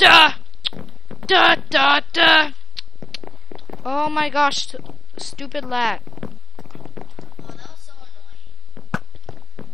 Da! Da da da! Oh my gosh, st stupid lag.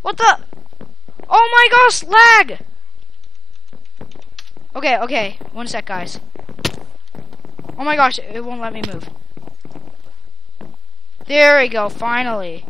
What the? Oh my gosh, lag! Okay, okay, one sec, guys. Oh my gosh, it won't let me move. There we go, finally.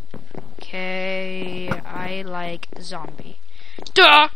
Okay, I like zombie. Da!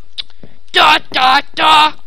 Da da da!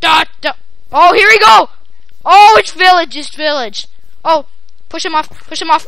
Da, da. Oh, here we go. Oh, it's village. It's village. Oh, push him off. Push him off.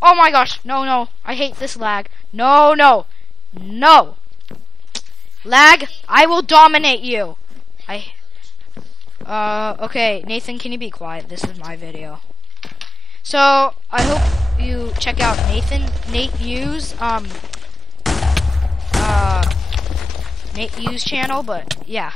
Oh my gosh. No, no. I hate this lag. No, no. No. Lag, I will dominate you. I. Uh, okay. Nathan, can you be quiet? This is my video. So, I hope you check out Nathan, Nate U's, um, uh, Nate U's channel, but yeah.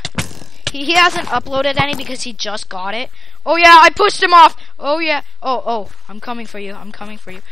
He, he hasn't uploaded any because he just got it. Oh yeah, I pushed him off. Oh yeah. Oh, oh, I'm coming for you. I'm coming for you.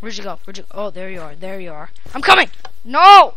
Where'd you go? Where'd you Oh, there you are. There you are. I'm coming. No!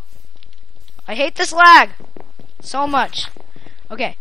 I hate this lag so much. Okay.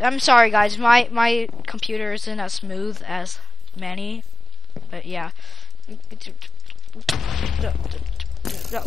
I'm sorry guys. My my computer isn't as smooth as many. But yeah.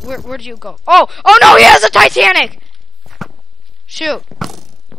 Where where'd you go? Oh! Oh no, he has a Titanic! Shoot.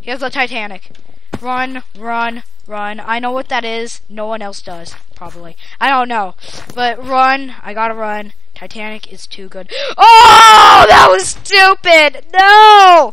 He has the Titanic. Run, run, run. I know what that is. No one else does, probably. I don't know. But run. I gotta run. Titanic is too good. Oh, that was stupid. No.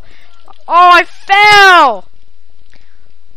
Oh, I fell.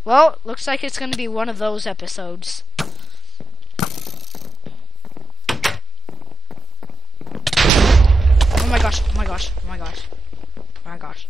Well, looks like it's gonna be one of those episodes. Oh my gosh, oh my gosh, oh my gosh, oh my gosh.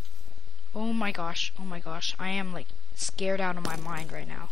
Oh my gosh, oh my gosh. I am like scared out of my mind right now.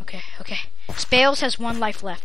Okay, okay. Spales has one life left.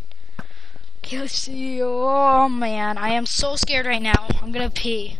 Okay. Oh man, I am so scared right now. I'm gonna pee.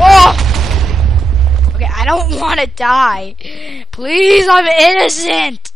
Oh! Okay, I don't want to die. Please, I'm innocent.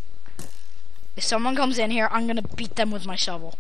If someone comes in here, I'm gonna beat them with my shovel.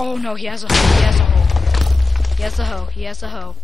Oh no, he has a hoe. He has a hoe. He has a hoe. He has a hoe.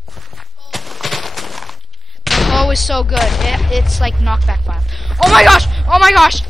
The hoe is so good. It, it's like knockback fire. Oh my gosh! Oh my gosh!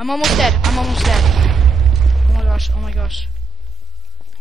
I'm almost dead. I'm almost dead. Oh my gosh. Oh my gosh.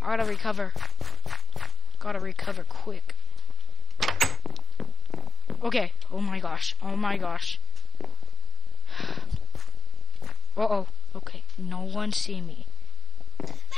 I gotta recover. Gotta recover quick. Okay. Oh my gosh. Oh my gosh. Uh oh. Okay. No one see me.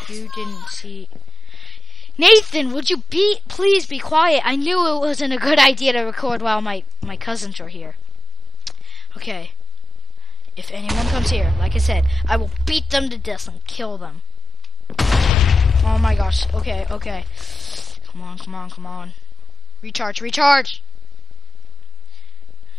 You didn't see. Nathan, would you be please be quiet? I knew it wasn't a good idea to record while my my cousins are here. Okay. If anyone comes here, like I said, I will beat them to death and kill them. Oh my gosh. Okay, okay. Come on, come on, come on. Recharge, recharge.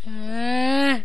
Uh,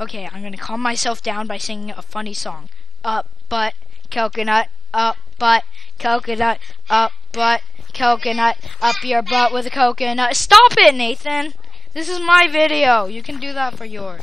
okay, I'm gonna calm myself down by singing a funny song up butt, coconut, up butt, coconut, up butt, coconut, up your butt with a coconut. Stop it, Nathan! This is my video. You can do that for yours.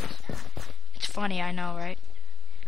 It's funny, I know, right?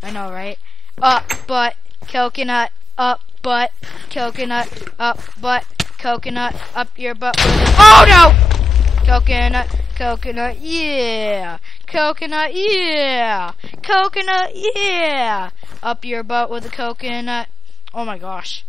I know, right? Up butt, coconut, up butt, coconut, up butt, coconut, up your butt Oh no! Coconut, coconut, yeah! Coconut, yeah! Coconut, yeah! Up your butt with a coconut. Oh my gosh.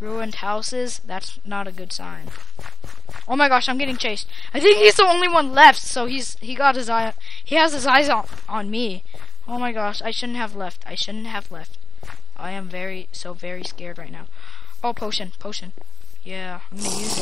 Ruined houses? That's not a good sign. Oh my gosh, I'm getting chased. I think he's the only one left, so he's he got his eye he has his eyes on on me. Oh my gosh, I shouldn't have left. I shouldn't have left. I am very so very scared right now. Oh potion, potion. Yeah, I'm gonna use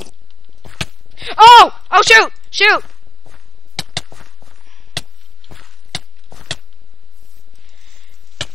it. Oh! Oh shoot! Shoot!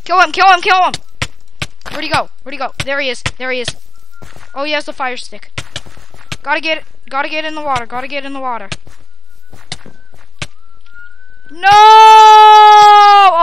Kill him, kill him, kill him! Where'd he go? Where'd he go? There he is. There he is. Oh, he has the fire stick. Gotta get, it. gotta get in the water. Gotta get in the water. No!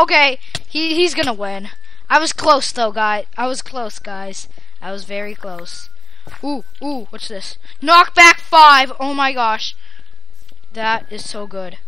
Okay, he he's gonna win. I was close though, guys. I was close, guys. I was very close. Ooh, ooh, what's this? Knockback five. Oh my gosh, that is so good.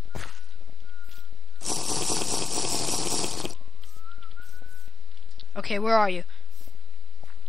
Okay, where are you?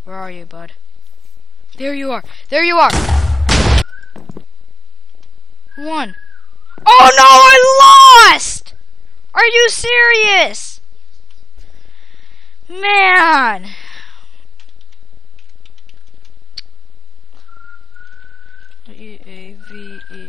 Where are you, bud? There you are. There you are. Won? Oh no, I lost! Are you serious? Man. E A V E.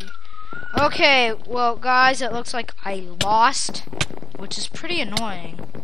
Okay, well, guys, it looks like I lost, which is pretty annoying.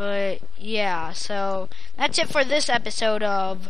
But yeah, so that's it for this episode of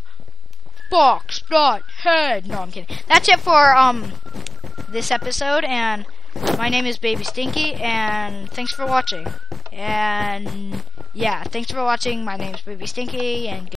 Box Dot Head. No, I'm kidding. That's it for um this episode, and my name is Baby Stinky, and thanks for watching. And yeah, thanks for watching. My name is Baby Stinky, and